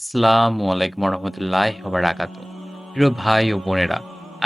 আসসালামু আলাইকুম রহমতুল্লাহ বারাকাতু প্রিয় ভাই ও বোনেরা,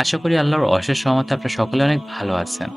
আশা করি আল্লাহর অশেষ সহমতে আপনারা সকলে অনেক ভালো আছেন।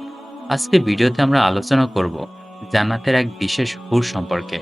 আজকে ভিডিওতে আমরা আলোচনা করব জান্নাতের এক বিশেষ হুর সম্পর্কে,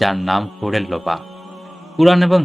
যার নাম হুরের কুরআন এবং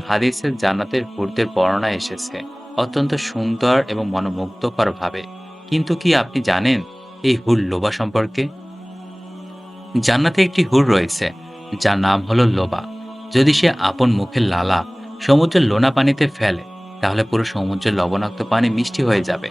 জান্নাতের হুরদের বর্ণনা এসেছে অত্যন্ত সুন্দর এবং মনোমুগ্ধকর ভাবে কিন্তু কি আপনি জানেন এই হুর লোবা সম্পর্কে? জান্নাতে একটি হুর রয়েছে, যার নাম হলো লোবা। যদি সে আপন মুখের লালা সমুদ্রের লোনা পানিতে ফেলে, তাহলে পুরো সমুদ্রের লবণাক্ত পানি মিষ্টি হয়ে যাবে।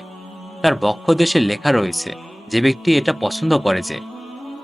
তার বক্ষ দেশে লেখা রয়েছে, যে ব্যক্তি এটা পছন্দ করে যে,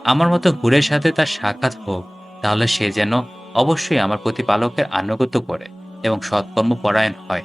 আমার মতো হুরের সাথে তার সাক্ষাৎ হোক, তাহলে সে যেন অবশ্যই আমার প্রতিপালকের আনুগত্য করে এবং সৎকর্ম পরায়ণ হয়।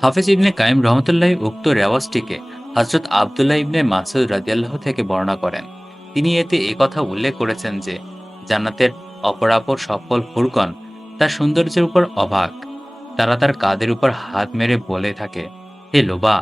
হাফেজ ইবনে কাইম রহমতুল্লাহ উক্ত রেওয়াজটিকে হজরত আবদুল্লাহ ইবনে মাসুদ রাজিয়াল্লাহ থেকে বর্ণনা করেন। তিনি এতে কথা উল্লেখ করেছেন যে, জান্নাতের অপরাপর সফল হুরগণ তার সৌন্দর্যের উপর অবাক। তারা তার কাদের উপর হাত মেরে বলে থাকে, হে লোবা,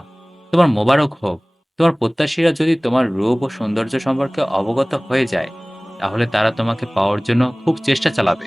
তোমার মোবারক হোক। তোমার প্রত্যাশীরা যদি তোমার রূপ ও সৌন্দর্য সম্পর্কে অবগত হয়ে যায়, তাহলে তারা তোমাকে পাওয়ার জন্য খুব চেষ্টা চালাবে।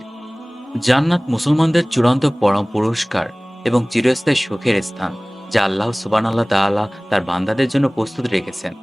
জান্নাত মুসলমানদের চূড়ান্ত পরম পুরস্কার এবং চিরস্থায়ী সুখের স্থান, যা আল্লাহ সুবান আল্লাহ তাআলা তার বান্দাদের জন্য প্রস্তুত রেখেছেন।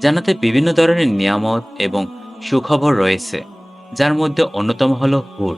জান্নাতে বিভিন্ন ধরনের নিয়ামত এবং সুখবর রয়েছে, যার মধ্যে অন্যতম হলো হুর।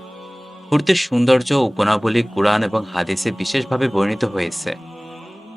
হুরদের সৌন্দর্য ও গুণাবলী কোরআন এবং হাদিসে বিশেষভাবে বর্ণিত হয়েছে।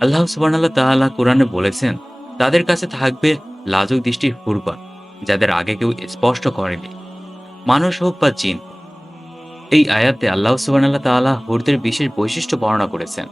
আল্লাহ সুবান আল্লাহ তাআলা কোরআনে বলেছেন, তাদের কাছে থাকবে লাজুক দৃষ্টির হুরগণ যাদের আগে কেউ স্পষ্ট করেনি। মানুষ হোক বা জিন, এই আয়াতে আল্লাহ সুবান আল্লাহ তাআলা হুরদের বিশেষ বৈশিষ্ট্য বর্ণনা করেছেন।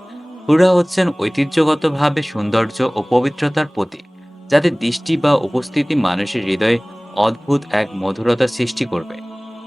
হুররা হচ্ছেন ঐতিহ্যগতভাবে সৌন্দর্য ও পবিত্রতার প্রতীক, যাদের দৃষ্টি বা উপস্থিতি মানুষের হৃদয়ে অদ্ভুত এক মধুরতা সৃষ্টি করবে।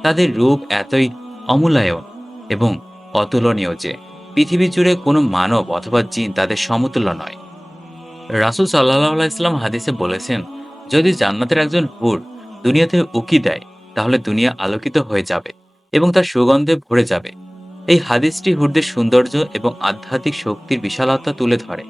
তাদের রূপ এতই অমূল্যায়ন এবং অতুলনীয় যে পৃথিবী জুড়ে কোনো মানব অথবা জিন তাদের সমতুল্য নয়। রাসুল সাল্লাহ ইসলাম হাদিসে বলেছেন, যদি জান্নাতের একজন হুর দুনিয়াতে উকি দেয়, তাহলে দুনিয়া আলোকিত হয়ে যাবে এবং তার সুগন্ধে ভরে যাবে। এই হাদিসটি হুরদের সৌন্দর্য এবং আধ্যাত্মিক শক্তির বিশালতা তুলে ধরে।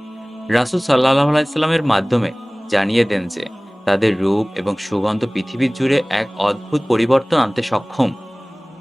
রাসুল সাল্লাহ আলাইস্লামের মাধ্যমে জানিয়ে দেন যে, তাদের রূপ এবং সুগন্ধ পৃথিবী জুড়ে এক অদ্ভুত পরিবর্তন আনতে সক্ষম।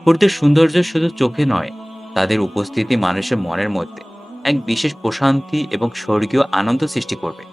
হুরদের সৌন্দর্য শুধু চোখে নয়, তাদের উপস্থিতি মানুষের মনের মধ্যে এক বিশেষ প্রশান্তি এবং স্বর্গীয় আনন্দ সৃষ্টি করবে।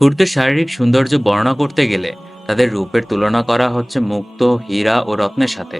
হুরদের শারীরিক সৌন্দর্য বর্ণনা করতে গেলে তাদের রূপের তুলনা করা হচ্ছে মুক্ত, হীরা ও রত্নের সাথে।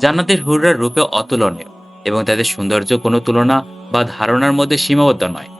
জান্নাতের হুররা রূপে অতুলনীয় এবং তাদের সৌন্দর্য কোনো তুলনা বা ধারণার মধ্যে সীমাবদ্ধ নয়।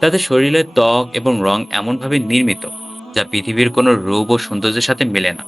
তাদের শরীরের ত্বক এবং রং এমনভাবে নির্মিত যা পৃথিবীর কোনো রূপ ও সৌন্দর্যের সাথে মেলে না।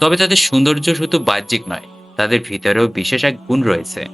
তবে তাদের সৌন্দর্য শুধু বাহ্যিক নয় তাদের ভিতরেও বিশেষ এক গুণ রয়েছে।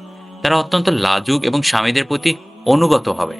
তারা অত্যন্ত লাজুক এবং স্বামীদের প্রতি অনুগত হবে।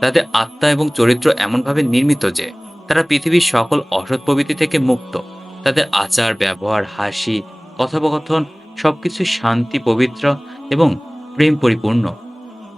তাদের আত্মা এবং চরিত্র এমনভাবে নির্মিত যে, তারা পৃথিবীর সকল অসৎ প্রবৃত্তি থেকে মুক্ত। তাদের আচার, ব্যবহার, হাসি, কথোপকথন সবকিছু শান্তি, পবিত্র এবং প্রেম পরিপূর্ণ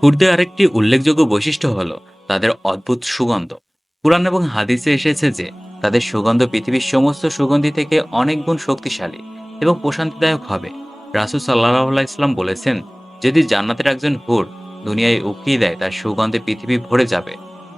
হুরদের আরেকটি উল্লেখযোগ্য বৈশিষ্ট্য হল তাদের অদ্ভুত সুগন্ধ। পুরাণ এবং হাদিসে এসেছে যে, তাদের সুগন্ধ পৃথিবীর সমস্ত সুগন্ধি থেকে অনেক গুণ শক্তিশালী এবং প্রশান্তিদায়ক হবে। রাসুল সাল্লাহ ইসলাম বলেছেন, যদি জান্নাতের একজন হুর দুনিয়ায় উকিয়ে দেয়, তার সুগন্ধে পৃথিবী ভরে যাবে।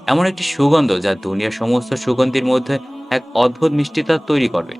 এমন একটি সুগন্ধ যা দুনিয়ার সমস্ত সুগন্ধির মধ্যে এক অদ্ভুত মিষ্টিতা তৈরি করবে।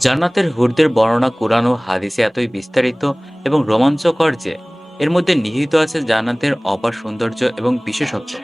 জান্নাতের হুরদের বর্ণনা কোরআন ও হাদিসে এতই বিস্তারিত এবং রোমাঞ্চকর যে, এর মধ্যে নিহিত আছে জান্নাতের অপার সৌন্দর্য এবং বিশেষত্ব।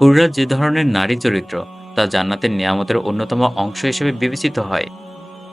হুররা যে ধরনের নারী চরিত্র, তা জান্নাতের নিয়ামতের অন্যতম অংশ হিসেবে বিবেচিত হয়।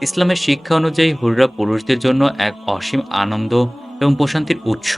ইসলামের শিক্ষা অনুযায়ী হুররা পুরুষদের জন্য এক অসীম আনন্দ এবং প্রশান্তির উৎস।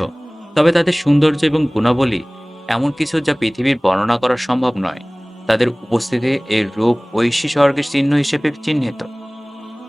তবে তাদের সৌন্দর্য এবং গুণাবলী এমন কিছু যা পৃথিবীর বর্ণনা করা সম্ভব নয়। তাদের উপস্থিতি এর রূপ ঐশী স্বর্গের চিহ্ন হিসেবে চিহ্নিত।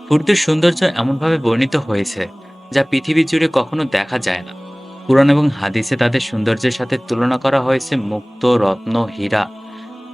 হুরদের সৌন্দর্য এমনভাবে বর্ণিত হয়েছে যা পৃথিবী জুড়ে কখনো দেখা যায় না। পুরাণ এবং হাদিসে তাদের সৌন্দর্যের সাথে তুলনা করা হয়েছে মুক্ত রত্ন হীরা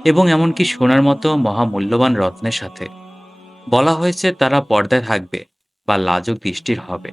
এবং এমনকি সোনার মতো মহামূল্যবান রত্নের সাথে। বলা হয়েছে তারা পর্দায় থাকবে বা লাজুক দৃষ্টির হবে,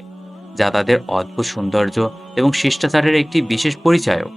যা তাদের অদ্ভুত সৌন্দর্য এবং শিষ্টাচারের একটি বিশেষ পরিচায়ক।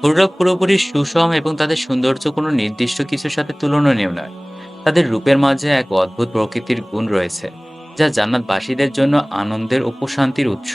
হুররা পুরোপুরি সুষম এবং তাদের সৌন্দর্য কোনো নির্দিষ্ট কিছুর সাথে তুলনীয় নয়। তাদের রূপের মাঝে এক অদ্ভুত প্রকৃতির গুণ রয়েছে, যা জান্নাতবাসীদের জন্য আনন্দের ও প্রশান্তির উৎস।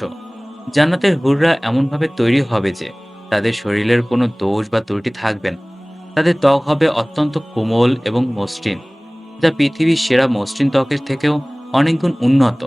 জান্নাতের হুররা এমনভাবে তৈরি হবে যে তাদের শরীরের কোনো দোষ বা ত্রুটি থাকবে না। তাদের ত্বক হবে অত্যন্ত কোমল এবং মসৃণ। যা পৃথিবীর সেরা মসৃণ ত্বকের থেকেও অনেক গুণ উন্নত।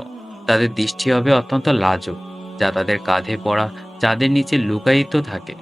তাদের দৃষ্টি হবে অত্যন্ত লাজুক, যা তাদের কাঁধে পড়া চাঁদের নিচে লুকায়িত থাকে,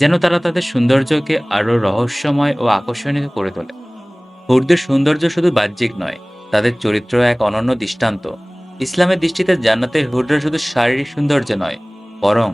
যেন তারা তাদের সৌন্দর্যকে আরও রহস্যময় ও আকর্ষণীয় করে তোলে। হুরদের সৌন্দর্য শুধু বাহ্যিক নয়, তাদের চরিত্র এক অনন্য দৃষ্টান্ত। ইসলামের দৃষ্টিতে জান্নাতের হুররা শুধু শারীরিক সৌন্দর্য নয়, বরং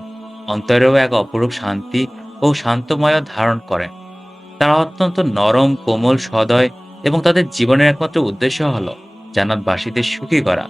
অন্তরেও এক অপরূপ শান্তি ও শান্তময় ধারণ করেন। তারা অত্যন্ত নরম, কোমল, সদয় এবং তাদের জীবনের একমাত্র উদ্দেশ্য হল জান্নাতবাসীদের সুখী করা।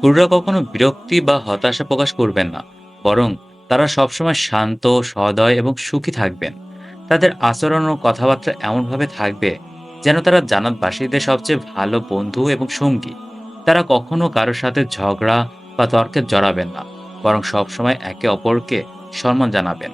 হুররা কখনো বিরক্তি বা হতাশা প্রকাশ করবেন না, বরং তারা সবসময় শান্ত সদয় এবং সুখী থাকবেন। তাদের আচরণ ও কথাবার্তা এমনভাবে থাকবে যেন তারা জান্নাতবাসীদের সবচেয়ে ভালো বন্ধু এবং সঙ্গী। তারা কখনো কারোর সাথে ঝগড়া বা তর্কে জড়াবেন না, বরং সবসময় একে অপরকে সম্মান জানাবেন।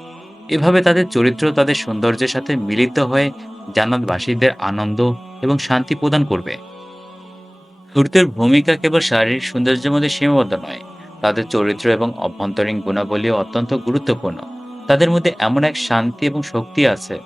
এভাবে তাদের চরিত্র, তাদের সৌন্দর্যের সাথে মিলিত হয়ে জান্নাতবাসীদের আনন্দ এবং শান্তি প্রদান করবে। হুরদের ভূমিকা কেবল শারীরিক সৌন্দর্যের মধ্যে সীমাবদ্ধ নয়, তাদের চরিত্র এবং অভ্যন্তরীণ গুণাবলীও অত্যন্ত গুরুত্বপূর্ণ। তাদের মধ্যে এমন এক শান্তি এবং শক্তি আছে,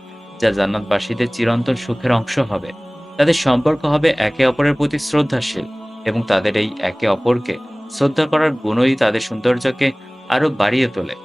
যা জান্নাতবাসীদের চিরন্তন সুখের অংশ হবে। তাদের সম্পর্ক হবে একে অপরের প্রতি শ্রদ্ধাশীল এবং তাদের এই একে অপরকে শ্রদ্ধা করার গুণই তাদের সৌন্দর্যকে আরও বাড়িয়ে তোলে।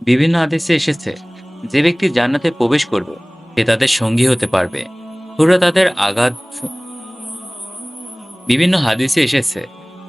বিভিন্ন আদেশে এসেছে, যে ব্যক্তি জান্নাতে প্রবেশ করবে, সে তাদের সঙ্গী হতে পারবে। হুররা তাদের আঘাত বিভিন্ন হাদিসে এসেছে,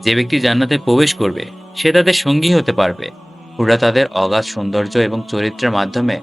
যে ব্যক্তি জান্নাতে প্রবেশ করবে, সে তাদের সঙ্গী হতে পারবে। হুররা তাদের অগাধ সৌন্দর্য এবং চরিত্রের মাধ্যমে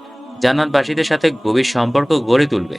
জান্নাতবাসীদের সাথে গভীর সম্পর্ক গড়ে তুলবে।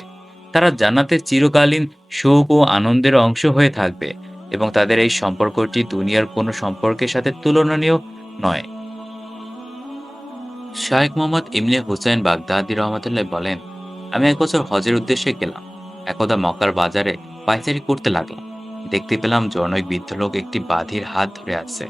তারা জান্নাতের চিরকালীন শোক ও আনন্দের অংশ হয়ে থাকবে এবং তাদের এই সম্পর্কটি দুনিয়ার কোনো সম্পর্কের সাথে তুলনীয় নয়। শায়েখ মোহাম্মদ ইমনে হুসাইন বাগদাদি রহমতুল্লাহ বলেন, আমি এক বছর হজের উদ্দেশ্যে গেলাম। একদা মক্কার বাজারে পাইচারি করতে লাগলাম দেখতে পেলাম জনৈক বৃদ্ধ লোক একটি বাঁধির হাত ধরে আছে।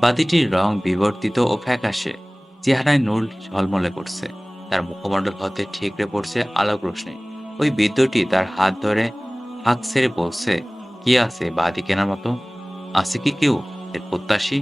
বাদিটির রং বিবর্তিত ও ফ্যাকাশে, চেহারায় নুল ঝলমলে করছে। তার মুখমণ্ডল হতে ঠিকরে পড়ছে আলোক রোশনি ওই বৃদ্ধটি তার হাত ধরে হাঁক ছেড়ে বলছে, কি আছে বাদি কেনার মতো? আছে কি কেউ? এর প্রত্যাশী?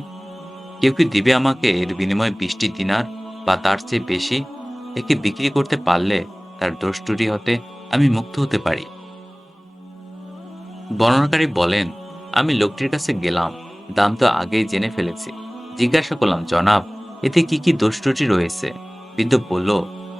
কেউ কি দিবে আমাকে এর বিনিময়ে বৃষ্টি দিনার বা তার চেয়ে বেশি? একে বিক্রি করতে পারলে তার দোষ হতে আমি মুক্ত হতে পারি। বর্ণনাকারী বলেন, আমি লোকটির কাছে গেলাম, দাম তো আগেই জেনে ফেলেছি। জিজ্ঞাসা করলাম, জনাব, এতে কি কি দোষ ত্রুটি রয়েছে? বৃদ্ধ বলল,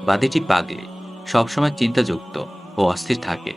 বাদিটি পাগলি, সবসময় চিন্তাযুক্ত ও অস্থির থাকে।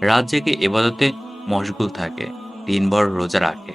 রাত জেগে এবাদতে মশগুল থাকে, দিনভর রোজা রাখে,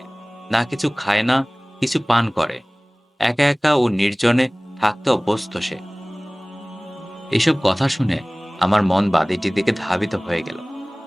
না কিছু খায় না, কিছু পান করে। একা একা ও নির্জনে থাকতে অভ্যস্ত সে। এসব কথা শুনে আমার মন বাদিটির দিকে ধাবিত হয়ে গেল।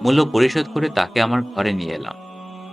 মূল্য পরিশোধ করে তাকে আমার ঘরে নিয়ে এলাম।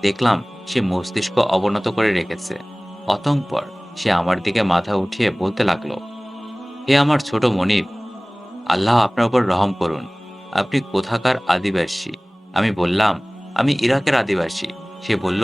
দেখলাম সে মস্তিষ্ক অবনত করে রেখেছে। অতঙ্কর সে আমার দিকে মাথা উঠিয়ে বলতে লাগল এ আমার ছোট মনিব, আল্লাহ আপনার উপর রহম করুন। আপনি কোথাকার আদিবাসী? আমি বললাম, আমি ইরাকের আদিবাসী। সে বলল,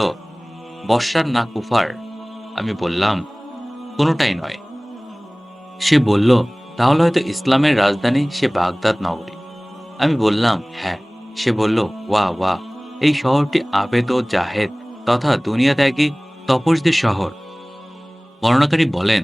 বর্ষার না কুফার? আমি বললাম, কোনোটাই নয়। সে বলল তাহলে হয়তো ইসলামের রাজধানী সে বাগদাদ নগরী। আমি বললাম হ্যাঁ। সে বলল ওয়া ওয়া এই শহরটি আবেদ ও জাহেদ, তথা দুনিয়া ত্যাগী তপসদের শহর। বর্ণনাকারী বলেন,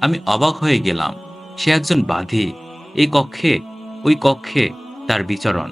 আমি অবাক হয়ে গেলাম, সে একজন বাধি এই কক্ষে, ওই কক্ষে তার বিচরণ।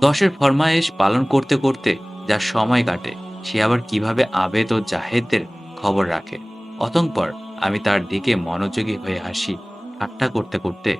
দশের ফরমায়েশ পালন করতে করতে যার সময় কাটে, সে আবার কীভাবে আবেদ ও জাহেদদের খবর রাখে। অতঃপর আমি তার দিকে মনোযোগী হয়ে হাসি ঠাট্টা করতে করতে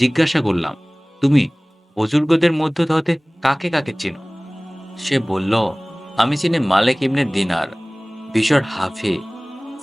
জিজ্ঞাসা করলাম, তুমি বুজুর্গদের মধ্য হতে কাকে কাকে চিনো? সে বলল, আমি চিনি মালিক ইবনে দিনার বিশর হাফি,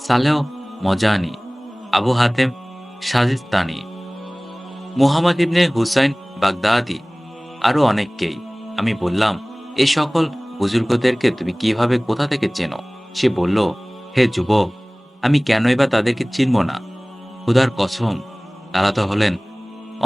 সালেহ মজানি, আবু হাতেম সাজিস্তানি, মুহাম্মদ ইবনে হুসাইন বাগদাদি আরও অনেককেই। আমি বললাম এই সকল বুজুর্গদেরকে তুমি কীভাবে কোথা থেকে চেনো? সে বলল, হে যুবক, আমি কেনই বা তাদেরকে চিনব না। খুদার কসম তারা তো হলেন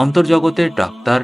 অন্তর্জগতের ডাক্তার।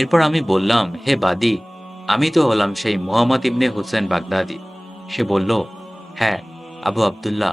এরপর আমি বললাম, হে বাদি, আমি তো হলাম সেই মোহাম্মদ ইবনে হুসেন বাগদাদি। সে বলল হ্যাঁ আবু আবদুল্লাহ,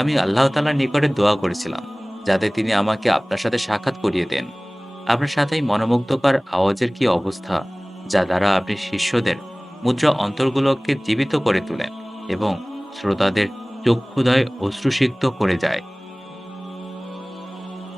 আমি আল্লাহ তালার নিকটে দোয়া করেছিলাম, যাতে তিনি আমাকে আপনার সাথে সাক্ষাৎ করিয়ে দেন। আপনার সাথেই মনোমুগ্ধকর আওয়াজের কি অবস্থা, যা দ্বারা আপনি শিষ্যদের মুদ্রা অন্তরগুলোকে জীবিত করে তোলেন এবং শ্রোতাদের চক্ষুদয় অশ্রুসিক্ত করে যায়?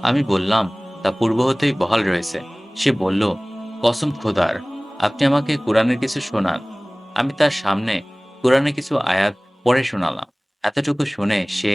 আমি বললাম, তা পূর্ব হতেই বহাল রয়েছে। সে বলল, কসম খোদার, আপনি আমাকে কোরআনের কিছু শোনান। আমি তার সামনে কোরআনে কিছু আয়াত পড়ে শোনালাম। এতটুকু শুনে সে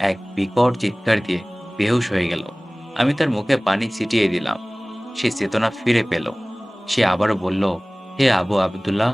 এক বিকট চিৎকার দিয়ে বেহুশ হয়ে গেল। আমি তার মুখে পানি ছিটিয়ে দিলাম। সে চেতনা ফিরে পেল। সে আবারও বলল, হে আবু আবদুল্লাহ,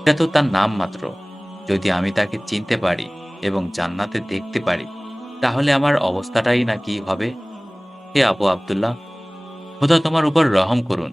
এটা তো তার নাম মাত্র। যদি আমি তাকে চিনতে পারি এবং জান্নাতে দেখতে পারি, তাহলে আমার অবস্থাটাই না কি হবে? হে আবু আবদুল্লাহ, খোদা তোমার উপর রহম করুন।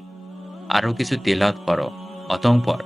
আরও কিছু তেলাওয়াত করো, অতঃপর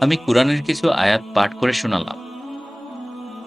আমি কোরআনের কিছু আয়াত পাঠ করে শোনালাম।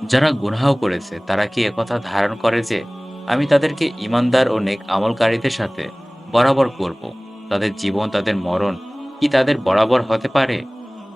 যারা গুনাহ করেছে, তারা কি একথা ধারণ করে যে আমি তাদেরকে ইমানদার ও নেক আমলকারীদের সাথে বরাবর করব? তাদের জীবন, তাদের মরণ কি তাদের বরাবর হতে পারে?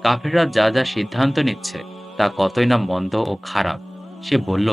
কাফিররা যা যা সিদ্ধান্ত নিচ্ছে, তা কতই না মন্দ ও খারাপ। সে বলল,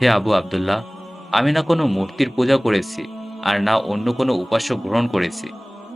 হে আবু আবদুল্লাহ, আমি না কোনো মূর্তির পূজা করেছি আর না অন্য কোনো উপাস্য গ্রহণ করেছি।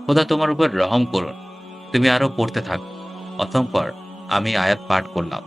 খোদা তোমার উপর রহম করুন। তুমি আরও পড়তে থাকো। অতঃপর আমি আয়াত পাঠ করলাম।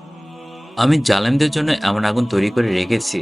আমি জালেমদের জন্য এমন আগুন তৈরি করে রেখেছি,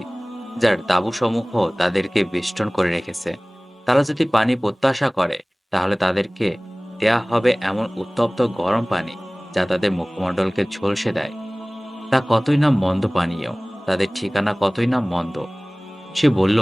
যার তাঁবুসমূহ তাদেরকে বেষ্টন করে রেখেছে। তারা যদি পানি প্রত্যাশা করে, তাহলে তাদেরকে দেয়া হবে এমন উত্তপ্ত গরম পানি, যা তাদের মুখমণ্ডলকে ঝলসে দেয়। তা কতই না মন্দ পানীয়, তাদের ঠিকানা কতই না মন্দ। সে বলল,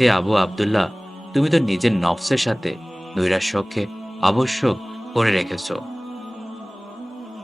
হে আবু আবদুল্লাহ তুমি তো নিজের নফসের সাথে নৈরাশ্যকে আবশ্যক করে রেখেছ।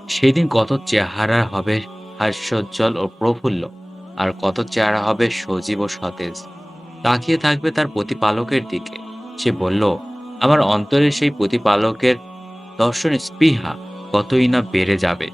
সেই দিন কত চেহারা হবে হাস্যোজ্জ্বল ও প্রফুল্ল, আর কত চেহারা হবে সজীব ও সতেজ। তাকিয়ে থাকবে তার প্রতিপালকের দিকে। সে বলল, আমার অন্তরে সেই প্রতিপালকের দর্শন স্পৃহা কতই না বেড়ে যাবে।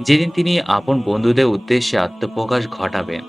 যেদিন তিনি আপন বন্ধুদের উদ্দেশ্যে আত্মপ্রকাশ ঘটাবেন,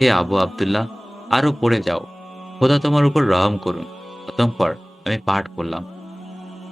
হে আবু আবদুল্লাহ আরও পড়ে যাও। খোদা তোমার উপর রহম করুন। অতঃপর আমি পাঠ করলাম।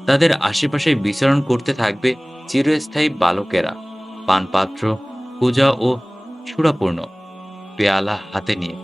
তাদের আশেপাশে বিচরণ করতে থাকবে চিরস্থায়ী বালকেরা, পানপাত্র, পূজা ও সুরাপূর্ণ পেয়ালা হাতে নিয়ে।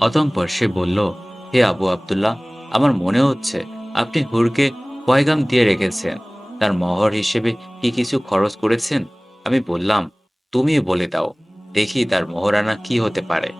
অতঃপর সে বলল, হে আবু আবদুল্লাহ, আমার মনে হচ্ছে আপনি হুরকে পয়গাম দিয়ে রেখেছেন। তার মহর হিসেবে কি কিছু খরচ করেছেন? আমি বললাম তুমি বলে দাও, দেখি তার মহরানা কি হতে পারে।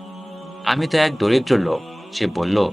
আমি তো এক দরিদ্র লোক সে বলল,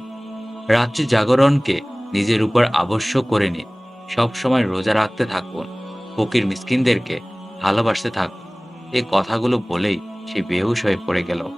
রাত্রি জাগরণকে নিজের উপর আবশ্যক করে নিন। সব সময় রোজা রাখতে থাকুন। ফকির মিসকিনদেরকে ভালোবাসতে থাকুন। এই কথাগুলো বলেই সে বেহুশ হয়ে পড়ে গেল।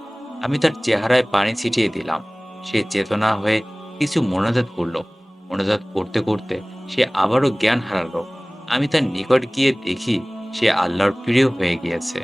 আমি তার চেহারায় পানি ছিটিয়ে দিলাম। সে চেতনা হয়ে কিছু মোনাজাত করল। মোনাজাত করতে করতে সে আবারও জ্ঞান হারালো। আমি তার নিকট গিয়ে দেখি সে আল্লাহর প্রিয় হয়ে গিয়েছে।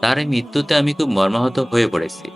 তার মৃত্যুতে আমি খুব মর্মাহত হয়ে পড়েছি।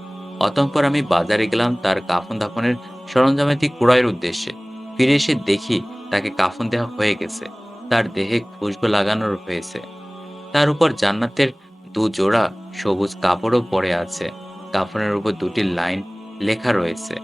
অতঃপর আমি বাজারে গেলাম তার কাফন দাফনের সরঞ্জামাতি ক্রয়ের উদ্দেশ্যে। ফিরে এসে দেখি তাকে কাফন দেওয়া হয়ে গেছে। তার দেহে খুশবু লাগানোর হয়েছে। তার উপর জান্নাতের দু জোড়া সবুজ কাপড়ও পরে আছে। কাফনের উপর দুটি লাইন লেখা রয়েছে।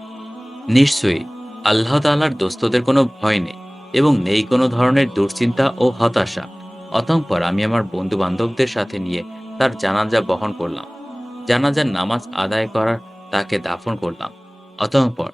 নিশ্চয়ই, আল্লাহ তাআলার দোস্তদের কোনো ভয় নেই এবং নেই কোনো ধরনের দুশ্চিন্তা ও হতাশা। অতঃপর আমি আমার বন্ধু বান্ধবদের সাথে নিয়ে তার জানাজা বহন করলাম। জানাজার নামাজ আদায় করার তাকে দাফন করলাম। অতঃপর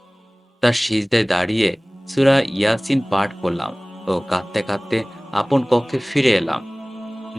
তার সিজদায় দাঁড়িয়ে সুরা ইয়াসিন পাঠ করলাম ও কাঁদতে কাঁদতে আপন কক্ষে ফিরে এলাম।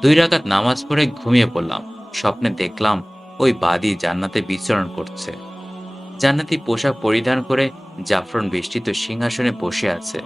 দুই রাকাত নামাজ পড়ে ঘুমিয়ে পড়লাম। স্বপ্নে দেখলাম ওই বাদী জান্নাতে বিচরণ করছে। জান্নাতি পোশাক পরিধান করে জাফরন বেষ্টিত সিংহাসনে বসে আছে।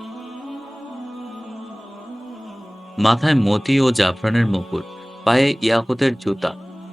মাথায় মতি ও জাফরানের মুকুট, পায়ে ইয়াকুতের জুতা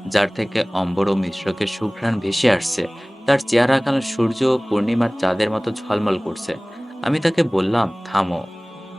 যার থেকে অম্বর ও মিশ্রকে সুঘ্রাণ ভেসে আসছে। তার চেহারা কালো সূর্য ও পূর্ণিমার চাঁদের মতো ঝলমল করছে। আমি তাকে বললাম, থামো।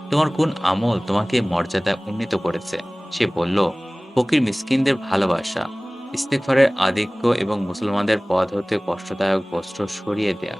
তোমার কোন আমল তোমাকে মর্যাদায় উন্নীত করেছে? সে বলল, ফকির মিসকিনদের ভালোবাসা ইস্তেকফারের আধিক্য এবং মুসলমানদের পথ হতে কষ্টদায়ক বস্ত্র সরিয়ে দেয়া।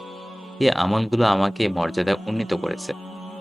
এই আমলগুলো আমাকে মর্যাদায় উন্নীত করেছে।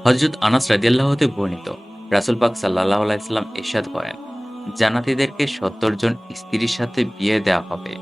হজরত আনাস রাদিয়াল্লাহ হতে বর্ণিত, রাসুল পাক সাল্লাহ আলাইসাল্লাম ইরশাদ করেন জান্নাতীদেরকে সত্তর জন স্ত্রীর সাথে বিয়ে দেওয়া হবে।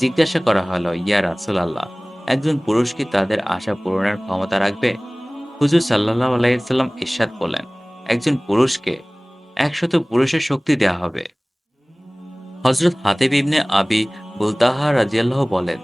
জিজ্ঞাসা করা হলো, ইয়া রাসুল আল্লাহ একজন পুরুষ কি তাদের আশা পূরণের ক্ষমতা রাখবে? হুজুর সাল্লাহ আলাইসাল্লাম ইরশাদ বলেন একজন পুরুষকে একশত পুরুষের শক্তি দেওয়া হবে। হজরত হাতেব ইবনে আবি বুলতাহা রাজিয়াল্লাহ বলেন,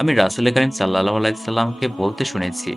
আমি রাসুল করিম সাল্লাহ আলাইসাল্লামকে বলতে শুনেছি,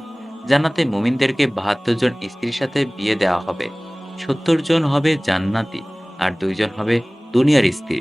জান্নাতে মুমিনদেরকে বাহাত্তর জন স্ত্রীর সাথে বিয়ে দেওয়া হবে, সত্তর জন হবে জান্নাতি। আর দুইজন হবে দুনিয়ার স্ত্রী।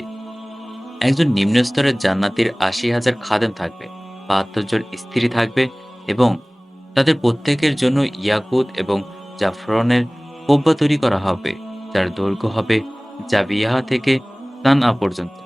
একজন নিম্ন স্তরের জান্নাতির আশি হাজার খাদেম থাকবে, বাহাত্তর জন স্ত্রী থাকবে এবং তাদের প্রত্যেকের জন্য ইয়াকুত এবং জাফরনের কব্বা তৈরি করা হবে, যার দৈর্ঘ্য হবে জাবিয়াহা থেকে তানা পর্যন্ত।